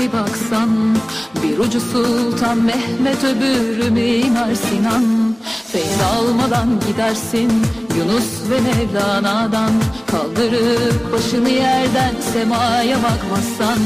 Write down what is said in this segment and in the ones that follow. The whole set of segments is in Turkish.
bir baksan Bir ucu Sultan Mehmet öbürü Mimar Sinan. Feyz almadan gidersin Yunus ve Mevlana'dan Kaldırıp başını yerden semaya bakmazsan.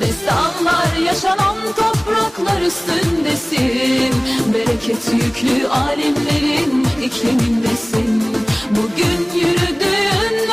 Destanlar yaşanan topraklar üstündesin Bereket yüklü alimlerin iklimindesin. Bugün yürüdüğün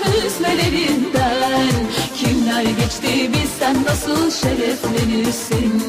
hüzmelerinden Kimler geçti bizden nasıl şereflenirsin?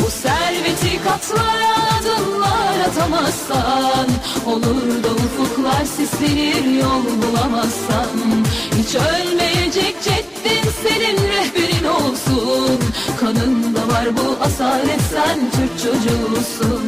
Bu serveti katlara adımlar atamazsan Olur da ufuklar sislenir yol bulamazsan. Hiç ölmeyecek ceddin senin rehberin olsun. Kanında var bu asalet sen Türk çocuğusun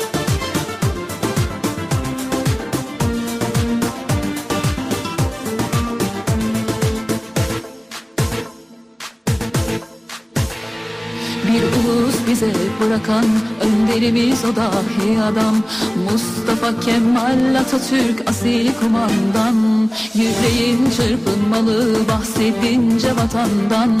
bize bırakan önderimiz o dahi adam. Mustafa Kemal Atatürk asil kumandan. Yüreğin çırpınmalı bahsedince vatandan.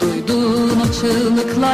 Duyduğun o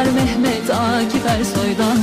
Mehmet Akif Ersoy'dan.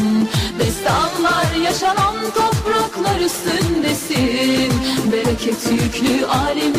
Destanlar yaşanan topraklar üstündesin. Bereket yüklü alimlerin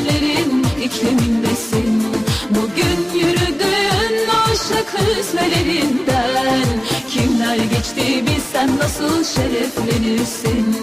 nasıl şereflenirsin?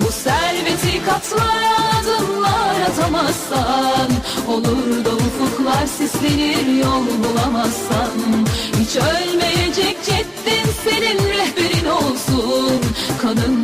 Bu serveti katlara adımlar atamazsan Olur da ufuklar sislenir yol bulamazsan. Hiç ölmeyecek ceddin senin rehberin olsun. Kanında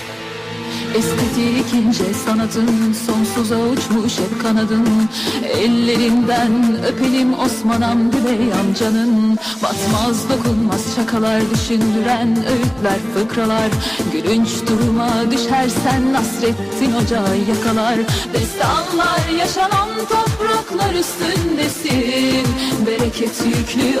Estetik ince sanatın sonsuza uçmuş hep kanadın. Ellerinden öpelim Osman Hamdi Bey amcanın. Batmaz dokunmaz şakalar düşündüren öğütler fıkralar. Gülünç duruma düşersen Nasrettin Hoca yakalar. Destanlar yaşanan topraklar üstündesin. Bereket yüklü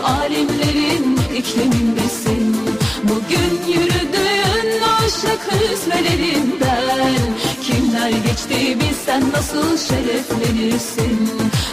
alimlerin iklimindesin. Bugün yürüdüğün o ışık hüzmelerinden Kimler geçti bizden nasıl şereflenirsin?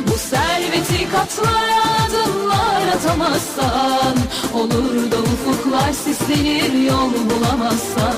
Bu serveti katlara adımlar atamazsan Olur da ufuklar sislenir yol bulamazsan.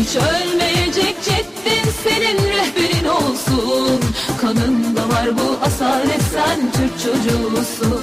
Hiç ölmeyecek ceddin senin rehberin olsun. Kanında var bu asalet sen Türk çocuğusun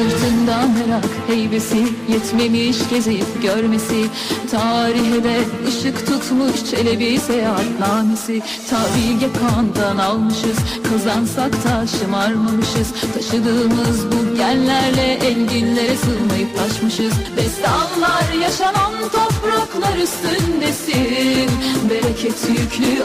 Sırtında merak heybesi Yetmemiş gezip görmesi Tarihe de ışık tutmuş Çelebi seyahatnamesi. Tabilge kandan almışız Kazansak da şımarmamışız. Taşıdığımız bu genlerle Enginlere sığmayıp taşmışız. Destanlar yaşanan topraklar üstündesin. Bereket yüklü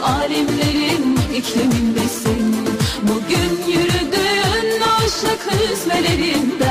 alimlerin iklimindesin. Bugün yürüdüğün o ışık hüzmelerinden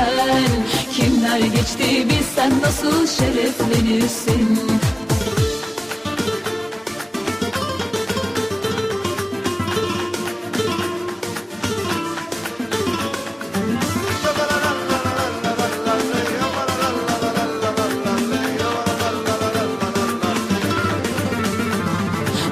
Kimler geçti bizden nasıl şereflenirsin?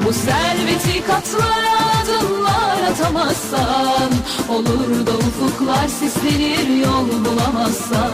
Bu serveti katlara adımlar atamazsan Olur da ufuklar sislenir yol bulamazsan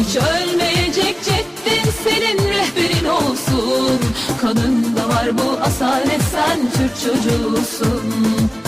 Hiç ölmeyecek ceddin senin rehberin olsun. Kanında var bu asalet sen Türk çocuğusun.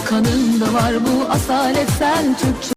Kanında var bu asalet sen Türk